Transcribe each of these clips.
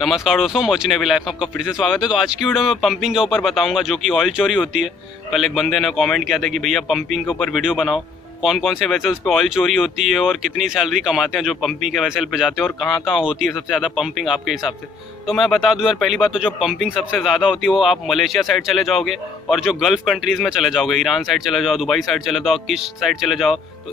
नमस्कार दोस्तों मोचने भी लाइफ में आपका फिर से स्वागत है। तो आज की वीडियो में पंपिंग के ऊपर बताऊँगा जो कि ऑयल चोरी होती है। कल एक बंदे ने कमेंट किया था कि भैया पंपिंग के ऊपर वीडियो बनाओ। कौन कौन से वेसल्स पे ऑयल चोरी होती है और कितनी सैलरी कमाते हैं जो पंपिंग के वेसल पे जाते हैं और कहाँ कहाँ होती है सबसे ज़्यादा पंपिंग आपके हिसाब से? तो मैं बता दूँ यार, पहली बात तो जो पंपिंग सबसे ज़्यादा होती है वो आप मलेशिया साइड चले जाओगे और जो गल्फ कंट्रीज़ में चले जाओगे ईरान साइड चले जाओ दुबई साइड चले जाओ, किस साइड चले जाओ तो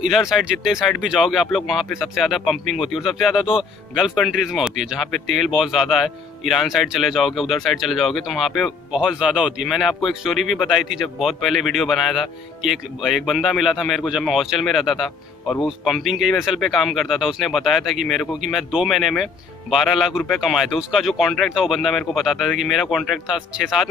इधर साइड जितने साइड भी जाओगे आप लोग वहाँ पर सबसे ज़्यादा पंपिंग होती है और सबसे ज़्यादा तो गल्फ कंट्रीज़ में होती है, जहाँ पे तेल बहुत ज़्यादा है ईरान साइड चले जाओगे, उधर साइड चले जाओगे तो वहाँ पे बहुत ज़्यादा होती है। मैंने आपको एक स्टोरी भी बताई थी जब बहुत पहले वीडियो बनाया था कि एक एक बंदा मिला था मेरे को जब मैं हॉस्टल में रहता था। और वो उस पंपिंग के ही वेसल पे काम करता था। उसने बताया था कि मेरे को कि मैं दो महीने में बारह लाख रुपए कमाए थे। उसका जो कॉन्ट्रैक्ट था, वो बंदा मेरे को बताता था कि मेरा कॉन्ट्रैक्ट था छः सात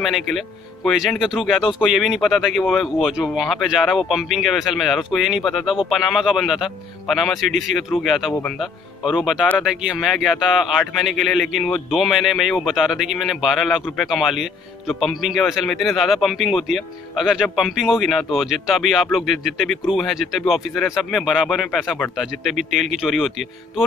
महीने के लिए। कोई एजेंट के थ्रू गया था, उसको ये भी नहीं पता था कि वो वो जो वहाँ पे जा रहा है, वो पंपिंग के वेसल में जा रहा है। उसको ये नहीं पता था, वो पनामा का बंदा था। पनामा सीडीसी के थ्रू गया था वो बंदा। और वो बता रहा था कि मैं गया था आठ महीने के लिए, लेकिन वो दो महीने में ही वो बता रहा था कि मैंने बारह लाख रुपये कमा लिए। जो पंपिंग के वेसल में इतनी ज़्यादा पंपिंग होती है, अगर जब पंपिंग होगी ना तो जितना भी आप लोग, जितने भी क्रू हैं, जितने भी ऑफिसर है, सब में में पैसा बढ़ता है, जितने भी तेल की चोरी होती है। तो वो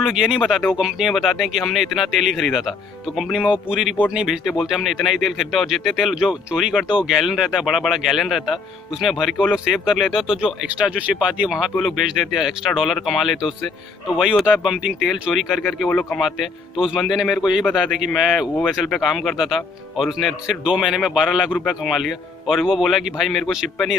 लोग ये नहीं बताते, वो कंपनी में बताते हैं कि हमने इतना तेल ही खरीदा था। तो कंपनी में वो पूरी रिपोर्ट नहीं भेजते, बोलते हमने इतना ही तेल खरीदा और जितने तेल जो चोरी करते वो गैलन रहता है बड़ा बड़ा गैलन रहता है। उसमें भर के वो लोग सेव कर लेते हैं तो जो एक्स्ट्रा जो शिप आती है, वहाँ पर वो लोग भेज देते हैं एक्स्ट्रा डॉलर कमा लेते हैं उससे। तो वही होता है पंपिंग तेल चोरी कर करके वो लोग कमाते हैं। तो उस बंदे ने मेरे को यही बताया था कि मैं वो वेसल पे काम करता था और उसने सिर्फ़ दो महीने में बारह लाख रुपया कमा लिया। और वो बोला कि भाई मेरे को शिप पे नहीं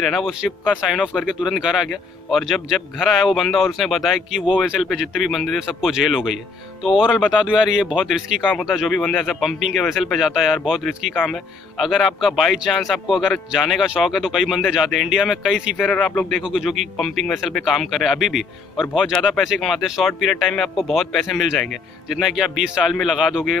रहना, वो शिप का साइन ऑफ़ करके तुरंत घर आ गया। और जब जब घर आया वो बंदा और उसने बताया कि वो वेसल पे जितने भी बंदे थे सबको जेल हो गई है। तो ओवरऑल बता दूँ यार, ये बहुत रिस्की काम होता है, जो भी बंदा ऐसा पंपिंग के वेसल पे जाता है यार, बहुत रिस्की काम है। अगर आपका बाई चांस आपको अगर जाने का शौक है तो कई बंदे जाते हैं। इंडिया में कई सीफेयर आप लोग देखोगे जो कि पंपिंग वेसल पे काम कर रहे हैं अभी भी, और बहुत ज़्यादा पैसे कमाते हैं। शॉर्ट पीरियड टाइम में आपको बहुत पैसे मिल जाएँगे। जितना कि आप बीस साल में लगा दोगे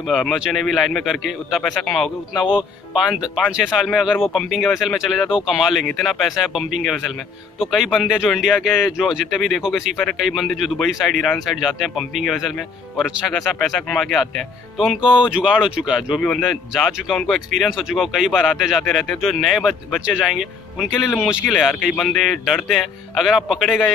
मर्चेंट नेवी लाइन में करके, उतना पैसा कमाओगे। उतना वो पाँच पाँच छः साल में अगर वो पंपिंग वेसल में चले जाते वो कमा लेंगे, इतना पैसा है पंपिंग के वेसल में। तो कई बंदे जो इंडिया के जो जितने भी देखोगे सीफर कई बंदे जो दुबई साइड ईरान साइड जाते हैं पंपिंग के वेसल में और अच्छा खासा पैसा कमा के आते हैं। तो उनको जुगाड़ हो चुका है, जो भी बंदे जा चुके हैं, उनको एक्सपीरियंस हो चुका है कई बार आते जाते रहते हैं, जो नए बच्चे जाएँगे उनके लिए मुश्किल है यार, कई बंदे डरते हैं। अगर आप पकड़े गए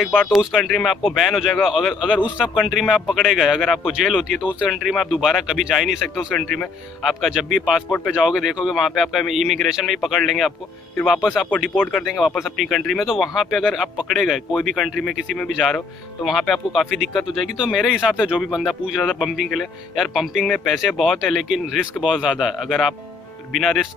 एक बार तो उस कंट्री में आपको बैन हो जाएगा। अगर अगर उस सब कंट्री में आप पकड़े गए अगर आपको जेल होती है तो उस कंट्री में आप दोबारा कभी जा ही नहीं सकते उस कंट्री में। आपका जब भी पासपोर्ट पे जाओगे, देखोगे, वहाँ पे आपका इमिग्रेशन में ही पकड़ लेंगे आपको। फिर वापस आपको डिपोर्ट कर देंगे वापस अपनी कंट्री में। तो वहाँ पर अगर आप पकड़े गए कोई भी कंट्री में, किसी में भी जा रहे हो तो वहाँ पर आपको काफ़ी दिक्कत हो जाएगी। तो मेरे हिसाब से जो भी बंदा पूछ रहा था पंपिंग के लिए, यार पंपिंग में पैसे बहुत है, लेकिन रिस्क बहुत ज़्यादा है। अगर आप बिना रिस्क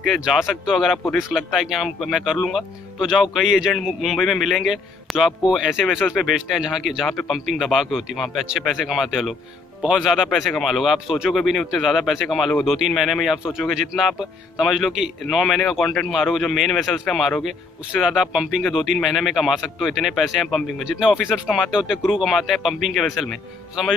के जा सकते हो। अगर आपको रिस्क लगता है कि हम मैं कर लूँगा तो जाओ, कई एजेंट मुंबई में मिलेंगे, जो आपको ऐसे वेसल्स पे भेजते हैं जहाँ की, जहाँ पे पंपिंग दबा के होती है। वहाँ पे अच्छे पैसे कमाते हैं लोग। बहुत ज़्यादा पैसे कमा लोगे। आप सोचोगे भी नहीं, उतने ज़्यादा पैसे कमा लोगे। दो तीन महीने में ही आप सोचोगे, जितना आप समझ लो कि नौ महीने का कॉन्टेंट मारोगे, जो मेन वेसल्स पे मारोगे, उससे ज़्यादा आप पंपिंग के दो तीन महीने में कमा सकते हो। इतने पैसे हैं पंपिंग में। जितने ऑफिसर्स कमाते हैं, उतने क्रू कमाते हैं पंपिंग के वेसल में। तो समझ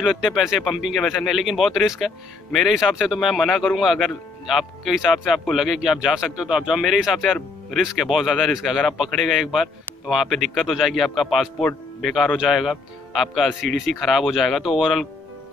लो, इतने पैसे पंपिंग के वेसल में, लेकिन बहुत रिस्क है। मेरे हिसाब से तो मैं मना करूँगा, अगर आपके हिसाब से आपको लगे कि आप जा सकते हो तो आप जाओ। मेरे हिसाब से यार रिस्क है, बहुत ज़्यादा रिस्क है। अगर आप पकड़े गए एक बार तो वहाँ पे दिक्कत हो जाएगी, आपका पासपोर्ट बेकार हो जाएगा, आपका सीडीसी खराब हो जाएगा तो ओवरऑल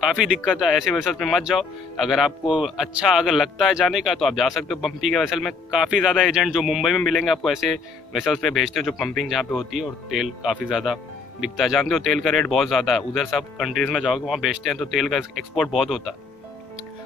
काफ़ी दिक्कत है। ऐसे वेसल्स में मत जाओ। अगर आपको अच्छा अगर लगता है जाने का तो आप जा सकते हो। पंपिंग के वेसल में काफ़ी ज़्यादा एजेंट जो मुंबई में मिलेंगे, आपको ऐसे वेसल्स पे भेजते हैं जो पंपिंग जहाँ पे होती है, और तेल काफ़ी ज़्यादा बिकता है। जानते हो तेल का रेट बहुत ज़्यादा है। उधर सब कंट्रीज़ में जाओगे, वहाँ बेचते हैं तो तेल का एक्सपोर्ट बहुत होता है।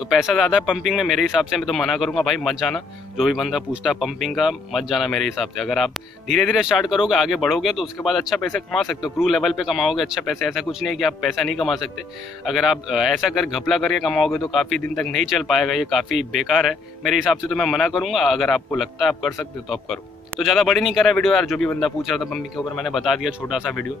तो पैसा ज़्यादा है पंपिंग में मेरे हिसाब से मैं तो मना करूँगा, भाई मत जाना। जो भी बंदा पूछता है पंपिंग का, मत जाना मेरे हिसाब से। अगर आप धीरे धीरे स्टार्ट करोगे, आगे बढ़ोगे तो उसके बाद अच्छा पैसे कमा सकते हो। क्रू लेवल पे कमाओगे अच्छा पैसे, ऐसा कुछ नहीं है कि आप पैसा नहीं कमा सकते। अगर आप ऐसा कर, घपला करके कमाओगे तो काफ़ी दिन तक नहीं चल पाएगा, ये काफ़ी बेकार है। मेरे हिसाब से तो मैं मना करूँगा, अगर आपको लगता है आप कर सकते हो तो आप करो। तो ज़्यादा बड़ी नहीं कर रहा वीडियो यार, जो भी बंदा पूछ रहा था पंपिंग के ऊपर, मैंने बता दिया छोटा सा वीडियो।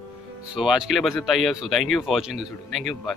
सो आज के लिए बस इतना ही है। So thank you for watching this video thank you bye